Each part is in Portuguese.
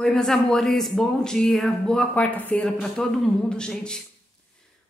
Oi, meus amores, bom dia, boa quarta-feira para todo mundo, gente.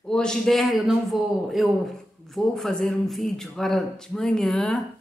Hoje, né, eu não vou, eu vou fazer um vídeo agora de manhã,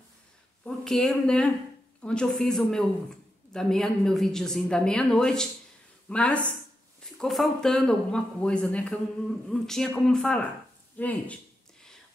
porque, né, onde eu fiz o meu, da meia, meu videozinho da meia-noite, mas ficou faltando alguma coisa, né, que eu não, não tinha como falar. Gente,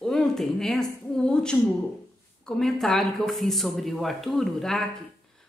ontem, né, o último comentário que eu fiz sobre o Arthur Uraque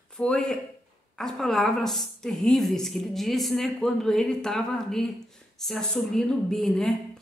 foi as palavras terríveis que ele disse, né, quando ele estava ali se assumindo bi, né?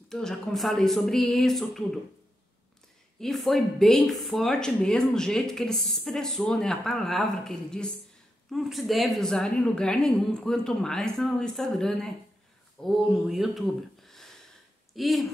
Então, já como falei sobre isso, tudo. E foi bem forte mesmo o jeito que ele se expressou, né? A palavra que ele disse não se deve usar em lugar nenhum, quanto mais no Instagram, né? Ou no YouTube. E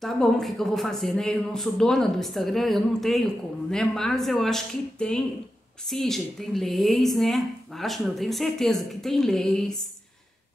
tá bom, o que, que eu vou fazer, né? Eu não sou dona do Instagram, eu não tenho como, né? Mas eu acho que tem Sim, gente, tem leis, né? Acho, não, tenho certeza que tem leis.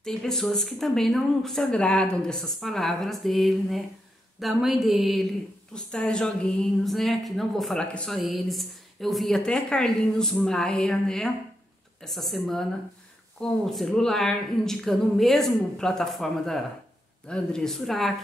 Tem pessoas que também não se agradam dessas palavras dele, né? Da mãe dele, dos tais joguinhos, né? Que não vou falar que é só eles. Eu vi até Carlinhos Maia, né? Essa semana, com o celular, indicando o mesmo plataforma da, da André Surak.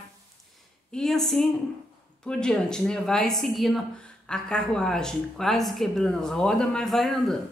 E assim por diante, né? Vai seguindo a carruagem quase quebrando as rodas, mas vai andando.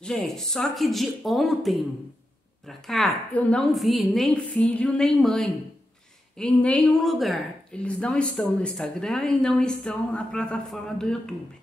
Gente, só que de ontem para cá eu não vi nem filho nem mãe em nenhum lugar. Eles não estão no Instagram e não estão na plataforma do YouTube.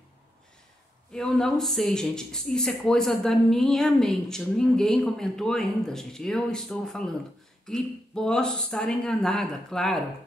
Eu não sei, gente. Isso é coisa da minha mente. Ninguém comentou ainda, gente. Eu estou falando. E posso estar enganada, claro.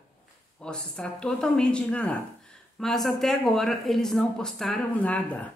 Posso estar totalmente enganada mas até agora eles não postaram nada.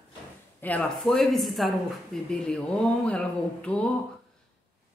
Ela foi visitar o bebê Leon, ela voltou,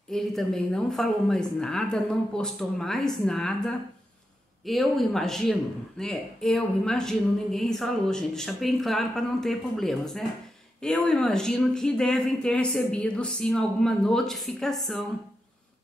ele também não falou mais nada, não postou mais nada. Eu imagino, né? Eu imagino, ninguém falou, gente, deixa bem claro para não ter problemas, né? Eu imagino que devem ter recebido sim alguma notificação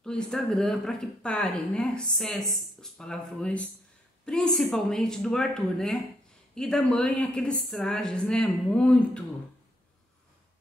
do Instagram para que parem, né? Cesse os palavrões, principalmente do Arthur, né? E da mãe aqueles trajes, né, muito,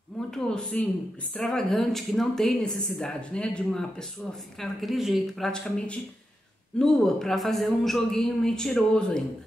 muito assim, extravagante, que não tem necessidade, né, de uma pessoa ficar daquele jeito, praticamente nua, para fazer um joguinho mentiroso ainda.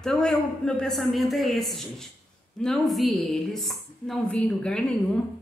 Então, eu, meu pensamento é esse, gente. Não vi eles, não vi em lugar nenhum,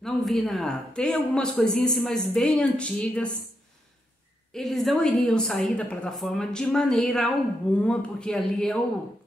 não vi na... Tem algumas coisinhas assim, mas bem antigas. Eles não iriam sair da plataforma de maneira alguma, porque ali é o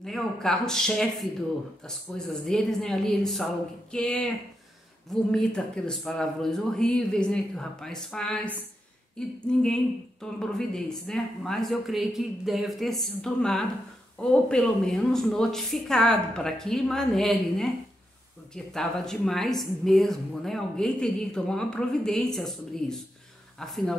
né, o carro-chefe das coisas deles, né? Ali eles falam o que quer, vomita aqueles palavrões horríveis, né, que o rapaz faz, e ninguém toma providência, né? Mas eu creio que deve ter sido tomado, ou pelo menos notificado, para que manere, né? Porque estava demais mesmo, né? Alguém teria que tomar uma providência sobre isso. Afinal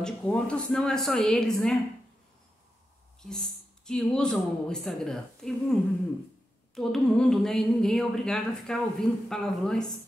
de contas, não é só eles, né? Que que usam o Instagram. Tem um, todo mundo, né? E ninguém é obrigado a ficar ouvindo palavrões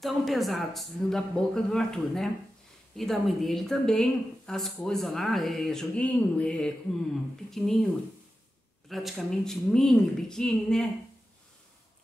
tão pesados da boca do Arthur, né? E da mãe dele também, as coisas lá, é joguinho, é com pequenininho, praticamente mini biquíni, né?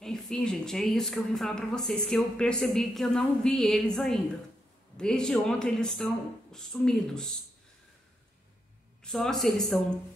Enfim, gente, é isso que eu vim falar para vocês, que eu percebi que eu não vi eles ainda. Desde ontem eles estão sumidos. Só se eles estão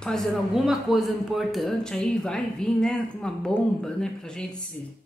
fazendo alguma coisa importante, aí vai vir, né, uma bomba, né, pra gente se...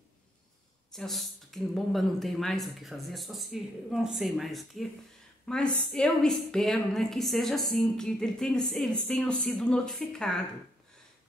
se que bomba não tem mais o que fazer, só se... não sei mais o que... Mas eu espero, né, que seja assim, que ele tenha, eles tenham sido notificados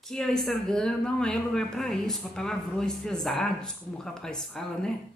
que a Instagram não é lugar para isso, para palavrões pesados, como o rapaz fala, né?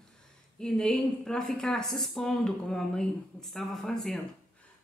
E nem para ficar se expondo, como a mãe estava fazendo.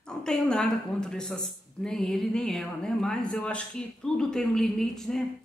Não tenho nada contra essas nem ele nem ela, né? Mas eu acho que tudo tem um limite, né?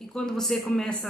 E quando você começa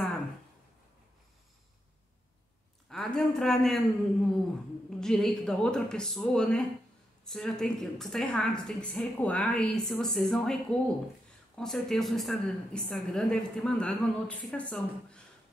a adentrar, né, no, no direito da outra pessoa, né? Você já tem que, você tá errado, tem que se recuar e se vocês não recuam, com certeza o Instagram, Instagram deve ter mandado uma notificação,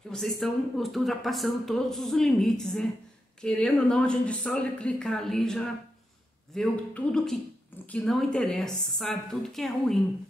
que vocês estão ultrapassando todos os limites, né? Querendo ou não, a gente só clicar ali já vê tudo que que não interessa, sabe? Tudo que é ruim.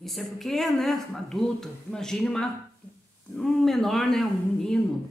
Isso é porque, né, uma adulta, imagine uma, um menor, né, um menino,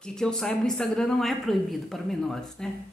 Que, que eu saiba, o Instagram não é proibido para menores, né?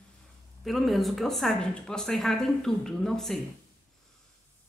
Pelo menos o que eu saiba, gente. Eu posso estar errada em tudo, não sei.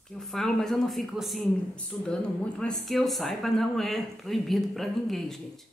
Que eu falo, mas eu não fico assim estudando muito, mas que eu saiba não é proibido para ninguém, gente.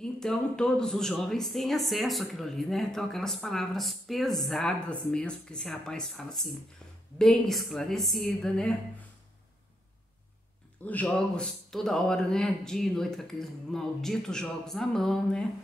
Então, todos os jovens têm acesso àquilo ali, né? Então, aquelas palavras pesadas mesmo, que esse rapaz fala assim, bem esclarecida, né? Os jogos toda hora, né? Dia e noite com aqueles malditos jogos na mão, né?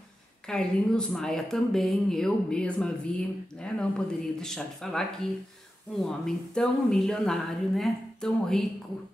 Carlinhos Maia também, eu mesma vi, né? Não poderia deixar de falar que um homem tão milionário, né? Tão rico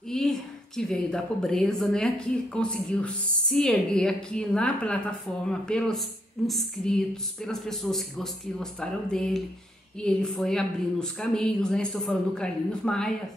e que veio da pobreza, né, que conseguiu se erguer aqui na plataforma pelos inscritos, pelas pessoas que gostaram dele, e ele foi abrindo os caminhos, né, estou falando do Carlinhos Maia,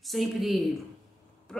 sempre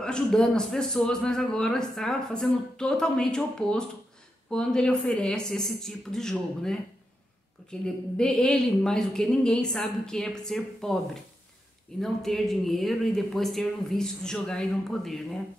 ajudando as pessoas, mas agora está fazendo totalmente o oposto quando ele oferece esse tipo de jogo, né, porque ele, ele mais do que ninguém sabe o que é ser pobre, e não ter dinheiro e depois ter o vício de jogar e não poder, né?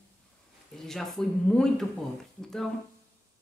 Ele já foi muito pobre. Então,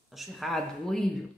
acho errado, horrível.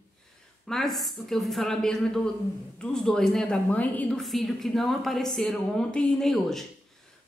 Mas o que eu vi falar mesmo é do, dos dois, né? Da mãe e do filho que não apareceram ontem e nem hoje.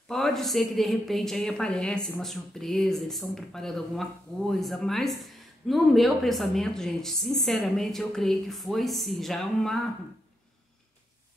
Pode ser que de repente aí aparece uma surpresa, eles estão preparando alguma coisa, mas no meu pensamento, gente, sinceramente, eu creio que foi sim já uma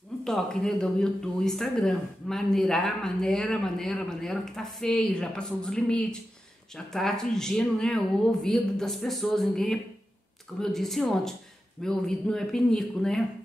um toque, né, do YouTube, Instagram. Maneirar, maneira, maneira, maneira, que tá feio, já passou dos limites, já tá atingindo, né, o ouvido das pessoas. Ninguém, como eu disse ontem, meu ouvido não é pinico, né?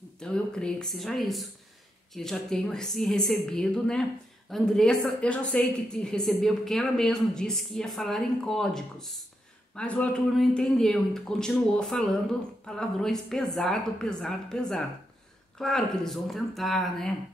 Então eu creio que seja isso, que já tenho se recebido, né? Andressa, eu já sei que te recebeu porque ela mesma disse que ia falar em códigos. Mas o Arthur não entendeu e continuou falando palavrões pesado, pesado, pesado. Claro que eles vão tentar, né?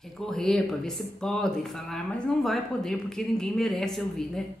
Recorrer para ver se podem falar, mas não vai poder porque ninguém merece ouvir, né?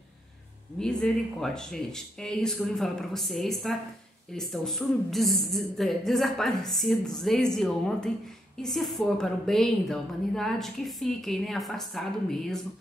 Misericórdia, gente. É isso que eu vim falar para vocês, tá? Eles estão des desaparecidos desde ontem e se for para o bem da humanidade, que fiquem, né, afastados mesmo,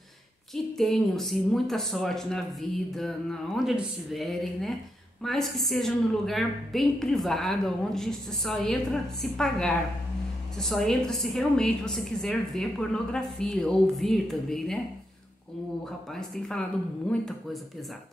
que tenham, sim, muita sorte na vida, na onde eles estiverem, né? mas que seja no lugar bem privado, onde você só entra se pagar. Você só entra se realmente você quiser ver pornografia, ouvir também, né? Como o rapaz tem falado muita coisa pesada,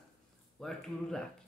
o Arthur Urac.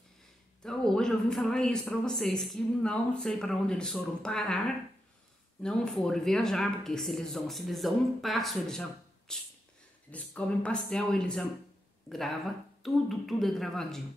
Então hoje eu vim falar isso para vocês, que não sei para onde eles foram parar, não foram viajar, porque se eles vão, se eles dão um passo, eles já eles comem pastel, eles já gravam, tudo, tudo é gravadinho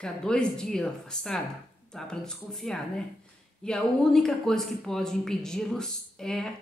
ficar dois dias afastado, dá para desconfiar, né? E a única coisa que pode impedi-los é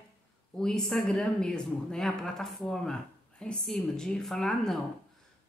o Instagram mesmo, né? A plataforma lá em cima, de falar não,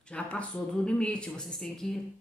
já passou do limite, vocês têm que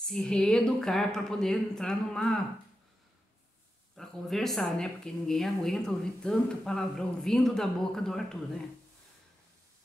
se reeducar para poder entrar numa para conversar, né? Porque ninguém aguenta ouvir tanto palavrão vindo da boca do Arthur, né?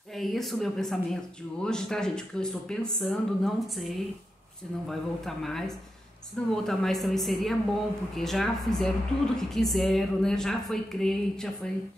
É isso o meu pensamento de hoje, tá, gente? O que eu estou pensando, não sei se não vai voltar mais. Se não voltar mais também seria bom, porque já fizeram tudo que quiseram, né? Já foi crente, já foi...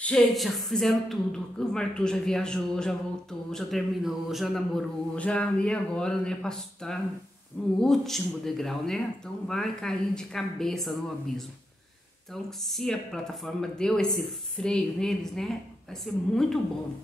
Gente, já fizeram tudo. O Arthur já viajou, já voltou, já terminou, já namorou, já... E agora, né, estar no último degrau, né? Então vai cair de cabeça no abismo. Então, se a plataforma deu esse freio neles, né? Vai ser muito bom.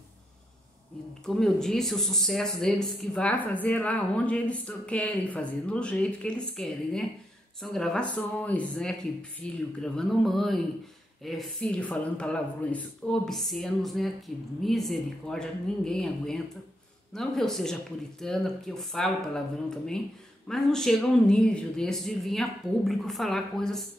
E, como eu disse, o sucesso deles que vai fazer lá onde eles querem fazer, do jeito que eles querem, né? São gravações, né? Que filho gravando mãe, é, filho falando palavrões obscenos, né? Que misericórdia, ninguém aguenta. Não que eu seja puritana, porque eu falo palavrão também, mas não chega a um nível desse de vir a público falar coisas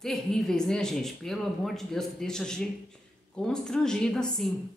terríveis, né, gente? Pelo amor de Deus, que deixa a gente constrangida assim.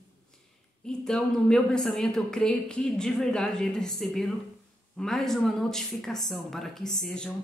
Então, no meu pensamento, eu creio que de verdade eles receberam mais uma notificação para que sejam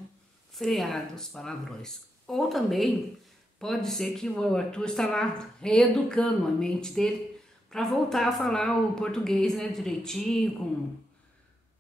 freados palavrões. Ou também pode ser que o Arthur está lá reeducando a mente dele para voltar a falar o português né, direitinho, com,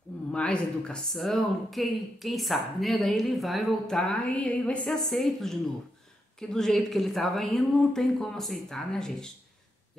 com mais educação, quem, quem sabe, né? Daí ele vai voltar e aí vai ser aceito de novo. Porque do jeito que ele estava indo, não tem como aceitar, né, gente?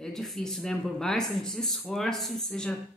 é difícil, né? Por mais que a gente se esforce, seja.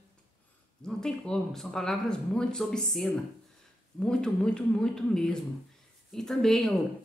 Não tem como, são palavras muito obscenas. Muito, muito, muito mesmo. E também o,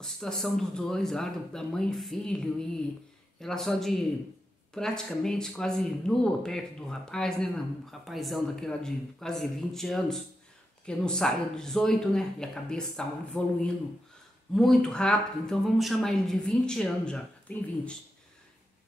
a situação dos dois lá, da mãe e filho, e ela só de praticamente quase nua perto do rapaz, né? Um rapazão daquela de quase 20 anos, porque não saiu 18, né? E a cabeça está evoluindo muito rápido, então vamos chamar ele de 20 anos já, tem 20.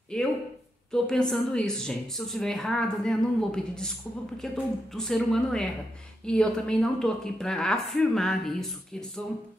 Eu tô pensando isso, gente. Se eu estiver errada, né, não vou pedir desculpa porque o ser humano erra. E eu também não tô aqui para afirmar isso, que eles estão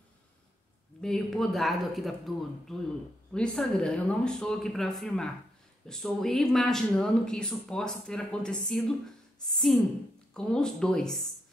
meio podado aqui da, do, do, do Instagram. Eu não estou aqui para afirmar. Eu estou imaginando que isso possa ter acontecido sim, com os dois.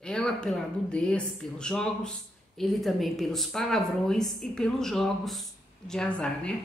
Ela pela nudez, pelos jogos, ele também pelos palavrões e pelos jogos de azar, né?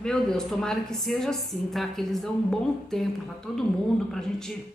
Meu Deus, tomara que seja assim, tá? Que eles dão um bom tempo para todo mundo, pra gente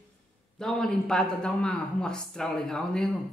dar uma limpada, dar uma, um astral legal, né?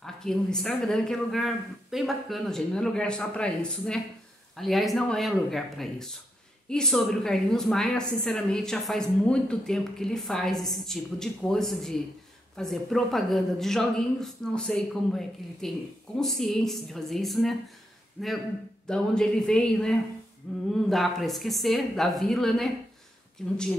Aqui no Instagram, que é lugar bem bacana, gente. Não é lugar só para isso, né? Aliás, não é lugar para isso. E sobre o Carlinhos Maia, sinceramente, já faz muito tempo que ele faz esse tipo de coisa, de fazer propaganda de joguinhos. Não sei como é que ele tem consciência de fazer isso, né? né? Da onde ele veio, né? Não dá para esquecer, da vila, né? Que não tinha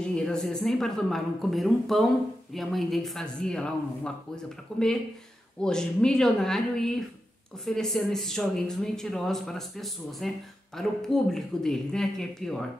dinheiro, às vezes, nem para tomar um, comer um pão. E a mãe dele fazia lá uma coisa para comer. Hoje, milionário e oferecendo esses joguinhos mentirosos para as pessoas, né? para o público dele, né? Que é pior.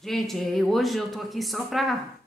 Gente, é, hoje eu tô aqui só para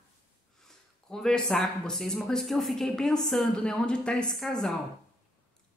conversar com vocês. Uma coisa que eu fiquei pensando, né? Onde tá esse casal?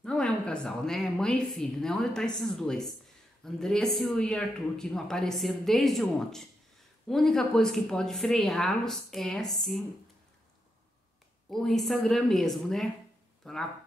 Não é um casal, né? É mãe e filho, né? Onde tá esses dois? Andressa e Arthur, que não apareceram desde ontem. A única coisa que pode freá-los é, sim, o Instagram mesmo, né? Falar,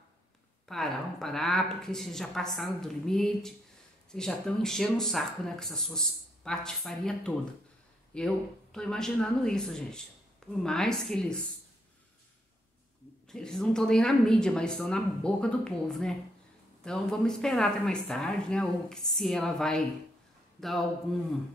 parar, parar, porque vocês já passaram do limite vocês já estão enchendo o saco, né? Com essas suas patifaria toda. Eu tô imaginando isso, gente. Por mais que eles... Eles não estão nem na mídia, mas estão na boca do povo, né? Então vamos esperar até mais tarde, né? Ou se ela vai dar algum...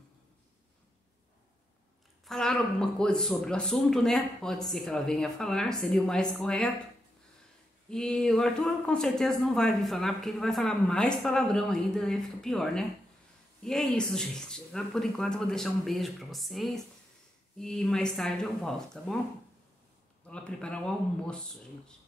Falar alguma coisa sobre o assunto, né? Pode ser que ela venha falar, seria o mais correto. E o Arthur com certeza não vai vir falar, porque ele vai falar mais palavrão ainda, aí fica pior, né? E é isso, gente. Por enquanto eu vou deixar um beijo pra vocês. E mais tarde eu volto, tá bom? Vou lá preparar o almoço, gente.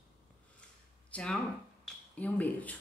Tchau e um beijo.